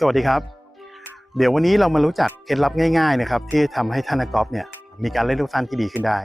สวัสดีครับ เดี๋ยววันนี้เรามารู้จักเคล็ดลับง่ายๆนะครับที่ทำให้ท่านนักกอล์ฟเนี่ยมีการเล่นลูกสั้นที่ดีขึ้นได้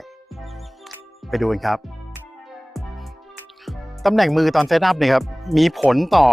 ไปดูกันครับตำแหน่งมือตอนเซตอัพเนี่ยครับมีผลต่อ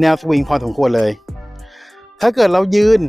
แนวสวิงพอสมควรเลย ถ้าเกิดเรายืน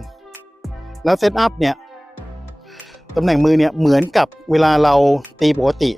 แล้วเซตอัพเนี่ยตำแหน่งมือเนี่ยเหมือนกับเวลาเราตีปกติ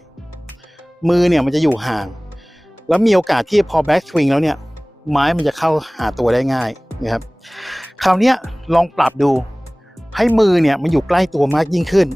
มือเนี่ยมันจะอยู่ห่าง แล้วมีโอกาสที่พอแบ็กสวิงแล้วเนี่ยไม้มันจะเข้าหาตัวได้ง่าย นะครับคราวนี้ลองปรับดูให้มือเนี่ยมันอยู่ใกล้ตัวมากยิ่งขึ้น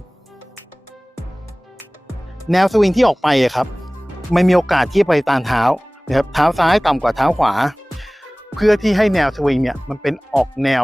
แนวสวิงที่ออกไปอะครับไม่มีโอกาสที่ไปตามเท้านะครับเท้าซ้ายต่ำกว่าเท้าขวา เพื่อที่ให้แนวสวิงเนี่ยมันเป็นออกแนว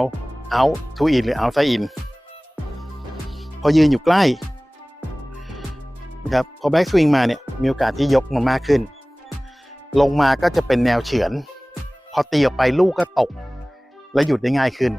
out to in หรือ outside in พอยืนอยู่ใกล้นะครับพอแบ็กสวิงมาเนี่ยมีโอกาสที่ยกมามากขึ้น ลงมาก็จะเป็นแนวเฉือน พอตีออกไปลูกก็ตก และหยุดได้ง่ายขึ้น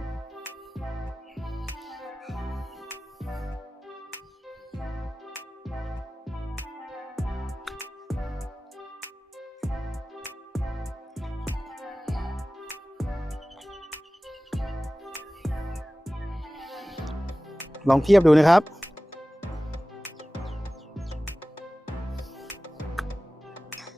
ลองเทียบดูนะครับ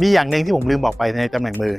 มีอย่างหนึ่งที่ผมลืมบอกไปในตำแหน่งมือ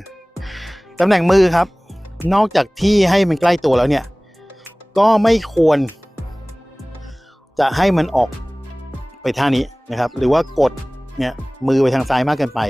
ตำแหน่งมือครับ นอกจากที่ให้มันใกล้ตัวแล้วเนี่ย ก็ไม่ควร จะให้มันออกไปท่านี้นะครับ หรือว่ากดเนี่ยมือไปทางซ้ายมากเกินไป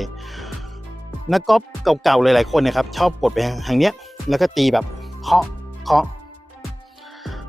นักกอล์ฟเก่าๆหลายๆคนนะครับ ชอบกดไปทางเนี้ย แล้วก็ตีแบบเคาะเคาะ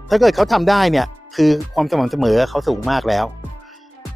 ถ้าเกิดเขาทำได้เนี่ย คือความสม่ำเสมอเขาสูงมากแล้ว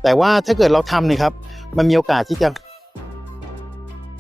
แต่ว่าถ้าเกิดเราทำเนี่ยครับ มันมีโอกาสที่จะ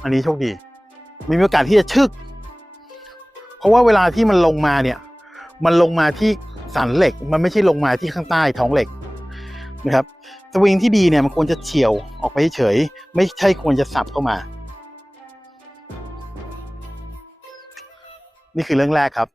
อันนี้โชคดี มีโอกาสที่จะชึก ราะว่าเวลาที่มันลงมาเนี่ย มันลงมาที่สันเหล็ก มันไม่ใช่ลงมาที่ข้างใต้ท้องเหล็กนะครับสวิงที่ดีเนี่ยมันควรจะเฉียวออกไปเฉย ไม่ใช่ควรจะสับเข้ามา นี่คือเรื่องแรกครับ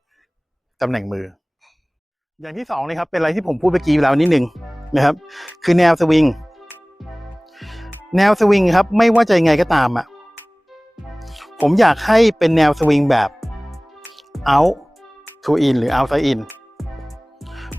ตำแหน่งมือ อย่างที่สองเลยครับ เป็นอะไรที่ผมพูดเมื่อกี้แล้วนิดนึงนะครับ คือแนวสวิง แนวสวิงครับ ไม่ว่าจะยังไงก็ตามอะผมอยากให้เป็นแนวสวิงแบบ out to in หรือ outside in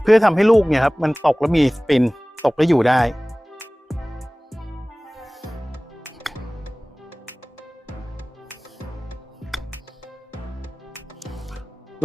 เพื่อทำให้ลูกเนี่ยครับ มันตกแล้วมีสปิน ตกแล้วอยู่ได้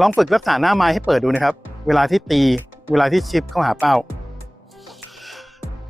ลองฝึกรักษาหน้าไม้ให้เปิดดูนะครับ เวลาที่ตีเวลาที่ชิปเข้าหาเป้า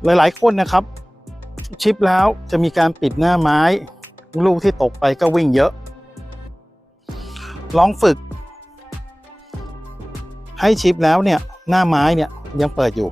หลาย ๆ คนนะครับ ชิปแล้วจะมีการปิดหน้าไม้ ลูกที่ตกไปก็วิ่งเยอะ ลองฝึก ให้ชิปแล้วเนี่ยหน้าไม้เนี่ยยังเปิดอยู่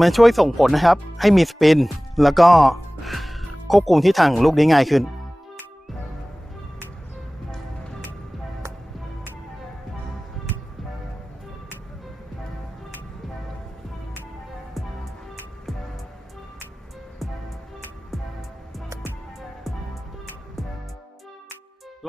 มันช่วยส่งผลนะครับให้มีสปิน แล้วก็ควบคุมทิศทางของลูกได้ง่ายขึ้น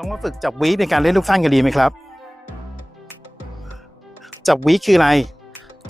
ลองมาฝึกจับวีในการเล่นลูกสั้นกันดีไหมครับ จับวีคืออะไร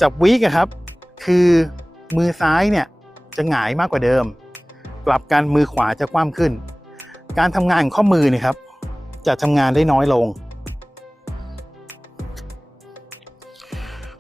จับวีกครับ คือมือซ้ายเนี่ยจะหงายมากกว่าเดิม กลับกันมือขวาจะคว่ำขึ้น การทำงานของข้อมือเนี่ยครับ จะทำงานได้น้อยลง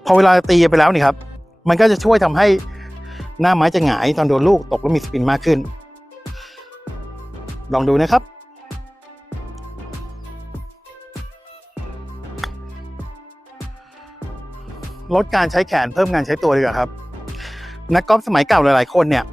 พอเวลาตีไปแล้วนี่ครับ มันก็จะช่วยทำให้หน้าไม้จะหงายตอนโดนลูกตกแล้วมีสปินมากขึ้น ลองดูนะครับ ลดการใช้แขนเพิ่มการใช้ตัวดีกว่าครับ นักกอล์ฟสมัยเก่าหลายๆคนเนี่ย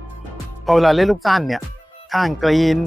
พอเวลาเล่นลูกสั้นเนี่ยข้างกรีน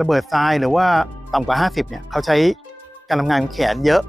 ระเบิดทรายหรือว่าต่ำกว่า 50 เนี่ยเขาใช้การทำงานของแขนเยอะ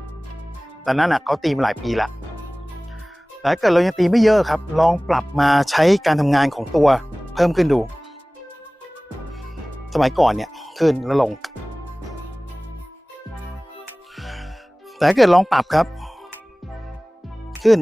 แต่นั่นน่ะเขาตีมาหลายปีละแต่ถ้าเกิดเรายังตีไม่เยอะครับ ลองปรับมาใช้การทำงานของตัวเพิ่มขึ้นดู สมัยก่อนเนี่ยขึ้นแล้วลง แต่ถ้าเกิดลองปรับครับ ขึ้น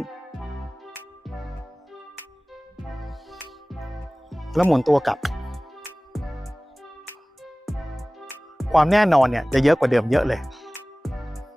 แล้วหมุนตัวกลับ ความแน่นอนเนี่ยจะเยอะกว่าเดิมเยอะเลย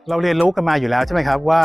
เราเรียนรู้กันมาอยู่แล้วใช่ไหมครับว่า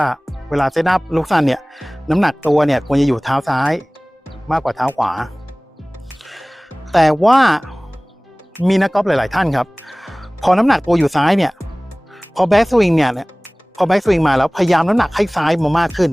เวลาเซตอัพลูกสั้นเนี่ยน้ำหนักตัวเนี่ยควรจะอยู่เท้าซ้ายมากกว่าเท้าขวา แต่ว่ามีนักกอล์ฟหลาย ๆ ท่านครับ พอน้ำหนักตัวอยู่ซ้ายเนี่ย พอแบ็กสวิงเนี่ยพอแบ็กสวิงมาแล้วพยายามน้ำหนักให้ซ้ายมามากขึ้น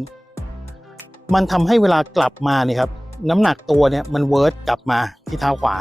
มันทำให้เวลากลับมาเนี่ยครับ น้ำหนักตัวเนี่ยมันเวิร์ดกลับมาที่เท้าขวา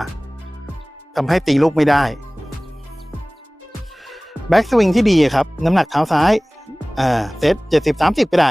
ทำให้ตีลูกไม่ได้แบ็กสวิงที่ดีครับ น้ำหนักเท้าซ้ายอ่าเซตเจ็ดสิบสามสิบก็ได้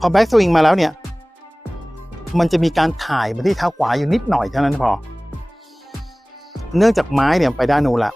พอแบ็กสวิงมาแล้วเนี่ย มันจะมีการถ่ายมาที่เท้าขวาอยู่นิดหน่อยเท่านั้นพอ เนื่องจากไม้เนี่ยไปด้านนู้นละ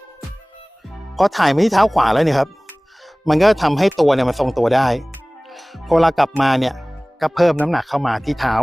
พอถ่ายมาที่เท้าขวาแล้วเนี่ยครับ มันก็ทำให้ตัวเนี่ยมันทรงตัวได้พอเวลากลับมาเนี่ย ก็เพิ่มน้ำหนักเข้ามาที่เท้า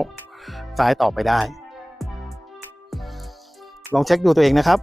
ซ้ายต่อไปได้ ลองเช็คดูตัวเองนะครับ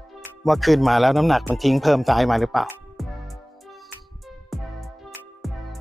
ว่าขึ้นมาแล้วน้ำหนักมันทิ้งเพิ่มซ้ายมาหรือเปล่า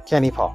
แค่นี้พอ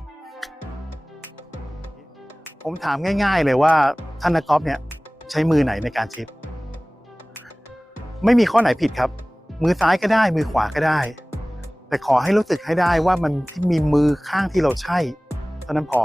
ผมถามง่าย ๆ เลยว่าท่านนักกอล์ฟเนี่ยใช้มือไหนในการชิป ไม่มีข้อไหนผิดครับ มือซ้ายก็ได้ มือขวาก็ได้ แต่ขอให้รู้สึกให้ได้ว่ามันที่มีมือข้างที่เราใช่เท่านั้นพอ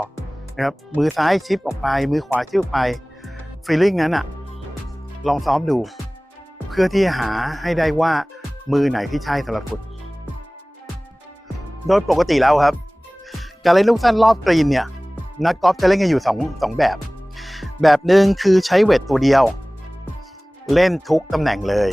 นะครับมือซ้ายชิปออกไป มือขวาชิปออกไปฟีลลิ่งนั้นอะลองซ้อมดู เพื่อที่หาให้ได้ว่ามือไหนที่ใช่สำหรับคุณ โดยปกติแล้วครับ การเล่นลูกสั้นรอบกรีนเนี่ยนักกอล์ฟจะเล่นกันอยู่สองสองแบบ แบบหนึ่งคือใช้เวทตัวเดียว เล่นทุกตำแหน่งเลย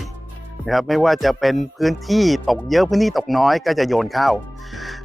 นะครับไม่ว่าจะเป็นพื้นที่ตกเยอะพื้นที่ตกน้อยก็จะโยนเข้า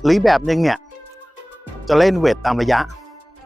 หรือแบบหนึ่งเนี่ยจะเล่นเวทตามระยะ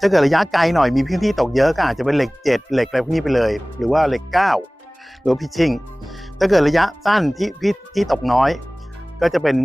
ถ้าเกิดระยะไกลหน่อยมีพื้นที่ตกเยอะก็อาจจะเป็นเหล็กเจ็ดเหล็กอะไรพวกนี้ไปเลย หรือว่าเหล็กเก้าหรือพิชชิ่งถ้าเกิดระยะสั้นที่ที่ที่ตกน้อย ก็จะเป็น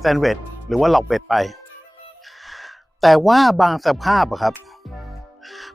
แซนเวทหรือว่าหลอกเวทไป แต่ว่าบางสภาพอะครับ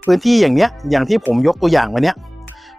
พื้นที่อย่างเนี้ยอย่างที่ผมยกตัวอย่างมาเนี้ย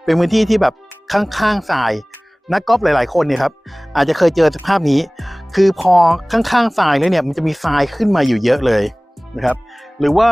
เป็นพื้นที่ที่แบบข้างๆทรายนักกอล์ฟหลาย ๆ คนเนี่ยครับอาจจะเคยเจอสภาพนี้ คือพอข้างๆทรายแล้วเนี่ยมันจะมีทรายขึ้นมาอยู่เยอะเลยนะครับ หรือว่า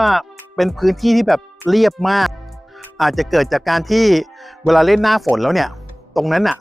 เป็นพื้นที่ที่แบบเรียบมาก อาจจะเกิดจากการที่เวลาเล่นหน้าฝนแล้วเนี่ย ตรงนั้นอะ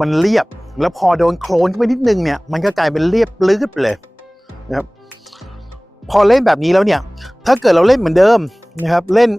มันเรียบแล้วพอโดนโคลนเข้าไปนิดนึงเนี่ยมันก็กลายเป็นเรียบลื้ไปเลยนะครับพอเล่นแบบนี้แล้วเนี่ย ถ้าเกิดเราเล่นเหมือนเดิมนะครับ เล่น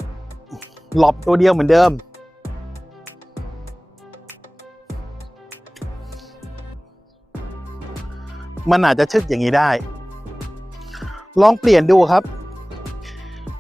หลบตัวเดียวเหมือนเดิม มันอาจจะชึกอย่างนี้ได้ ลองเปลี่ยนดูครับ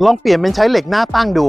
ลองเปลี่ยนเป็นใช้เหล็กหน้าตั้งดู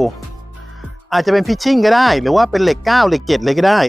อาจจะเป็นพิชชิ่งก็ได้ หรือว่าเป็นเหล็ก9เหล็ก7เลยก็ได้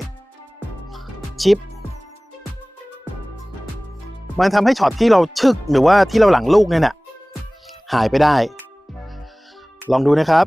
ชิป มันทำให้ช็อตที่เราชึกหรือว่าที่เราหลังลูกเนี่ยนะหายไปได้ ลองดูนะครับ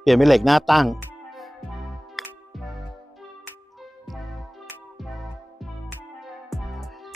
เปลี่ยนเป็นเหล็กหน้าตั้ง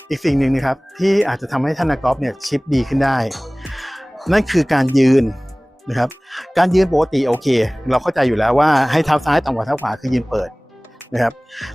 อีกสิ่งหนึ่งนะครับที่อาจจะทำให้ท่านนักกอล์ฟเนี่ยชิปดีขึ้นได้ นั่นคือการยืน นะครับ การยืนปกติโอเค เราเข้าใจอยู่แล้วว่าให้เท้าซ้ายต่ำกว่าเท้าขวาคือยืนเปิดนะครับ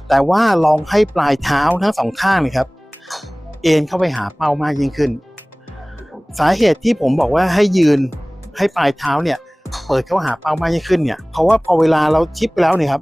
แต่ว่าลองให้ปลายเท้าทั้งสองข้างนะครับ เอ็นเข้าไปหาเป้ามากยิ่งขึ้น สาเหตุที่ผมบอกว่าให้ยืนให้ปลายเท้าเนี่ย เปิดเข้าหาเป้ามากยิ่งขึ้นเนี่ยเพราะว่าพอเวลาเราชิปไปแล้วเนี่ยครับ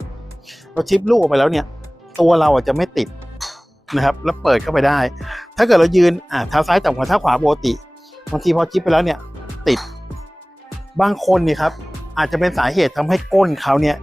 เราชิปลูกออกไปแล้วเนี่ย ตัวเราอาจจะไม่ติดนะครับ แล้วเปิดเข้าไปได้ ถ้าเกิดเรายืนอ่าเท้าซ้ายต่ำกว่าเท้าขวาปกติบางทีพอชิปไปแล้วเนี่ย ติด บางคนเนี่ยครับอาจจะเป็นสาเหตุทำให้ก้นเขาเนี่ย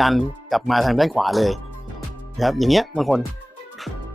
ดันกลับมาทางด้านขวาเลยนะครับ อย่างเงี้ยบางคน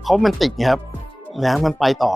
เขามันติดไงครับนะมันไปต่อ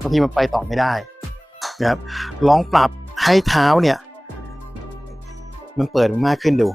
บางทีมันไปต่อไม่ได้นะครับลองปรับให้เท้าเนี่ย มันเปิดมากขึ้นดู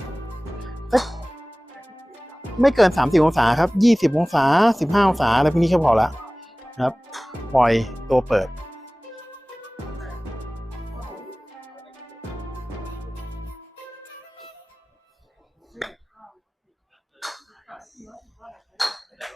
ไม่เกิน 30 องศาครับ 20 องศา 15 องศาอะไรพวกนี้ก็พอละนะครับ ปล่อยตัวเปิด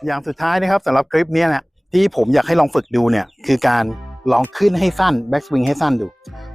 อย่างสุดท้ายนะครับสำหรับคลิปนี้ยเนี่ยที่ผมอยากให้ลองฝึกดูเนี่ยคือการลองขึ้นให้สั้นแบ็กสวิงให้สั้นดู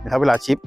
นะครับเวลาชิป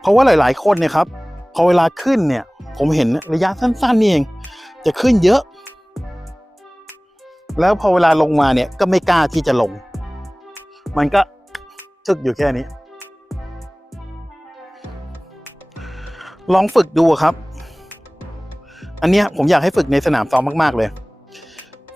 เพราะว่าหลาย ๆ คนเนี่ยครับพอเวลาขึ้นเนี่ย ผมเห็นระยะสั้นๆนี่เอง จะขึ้นเยอะ แล้วพอเวลาลงมาเนี่ยก็ไม่กล้าที่จะลง มันก็ชึกอยู่แค่นี้ ลองฝึกดูครับ อันเนี้ยผมอยากให้ฝึกในสนามซ้อมมาก ๆ เลย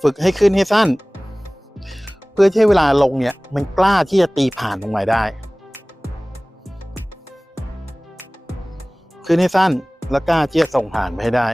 ฝึกให้ขึ้นให้สั้น เพื่อที่ให้เวลาลงเนี่ย มันกล้าที่จะตีผ่านลงมาได้ ขึ้นให้สั้นแล้วกล้าที่จะส่งผ่านไปให้ได้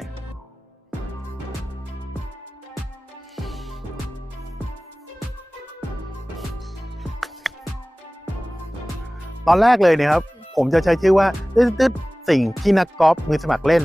ตอนแรกเลยเนี่ยครับ ผมจะใช้ชื่อว่าตึ๊ดสิ่งที่นักกอล์ฟมือสมัครเล่น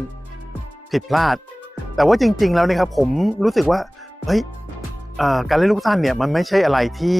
ผิดพลาด แต่ว่าจริง ๆ แล้วเนี่ยครับผมรู้สึกว่า เฮ้ยการเล่นลูกสั้นเนี่ยมันไม่ใช่อะไรที่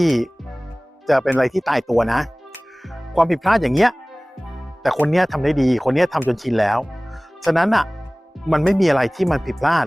จะเป็นอะไรที่ตายตัวนะ ความผิดพลาดอย่างเงี้ย แต่คนเนี้ยทำได้ดี คนเนี้ยทำจนชินแล้ว ฉะนั้นอะมันไม่มีอะไรที่มันผิดพลาด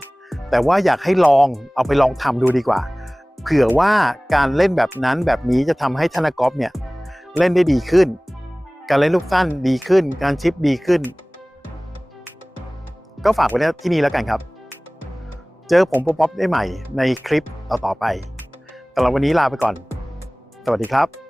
แต่ว่าอยากให้ลองเอาไปลองทำดูดีกว่า เผื่อว่าการเล่นแบบนั้นแบบนี้จะทำให้ธนกอล์ฟเนี่ยเล่นได้ดีขึ้น การเล่นลูกสั้นดีขึ้น การชิปดีขึ้น ก็ฝากไว้ที่นี่แล้วกันครับ เจอผมป๊อปได้ใหม่ในคลิปต่อๆไปสำหรับวันนี้ลาไปก่อน สวัสดีครับ